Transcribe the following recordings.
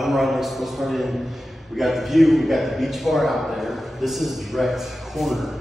I'm right next to Postcard Inn. We got the view, we got the beach bar out there. This is direct corner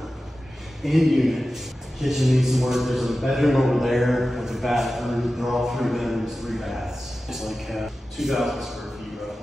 in unit. Kitchen needs some work. There's a bedroom over there with a bathroom. They're all three bedrooms, three baths. It's like uh, 2,000 square feet roughly.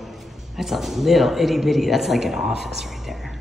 That's a little itty bitty. That's like an office right there.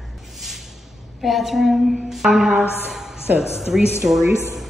Bathroom. Townhouse. So it's three stories.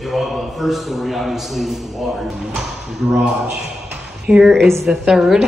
Yeah, well, the first story, obviously, with the water, the garage. Here is the third.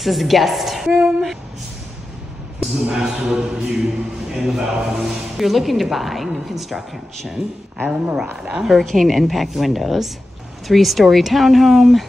This is the guest room. This is the master with the view and the balcony. If you're looking to buy new construction, Islamorada, hurricane impact windows, three story townhome.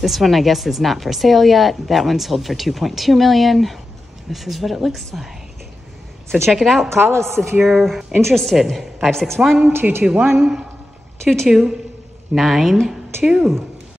This one, I guess, is not for sale yet. That one sold for 2.2 million. This is what it looks like. So check it out. Call us if you're interested. 561 221 2292.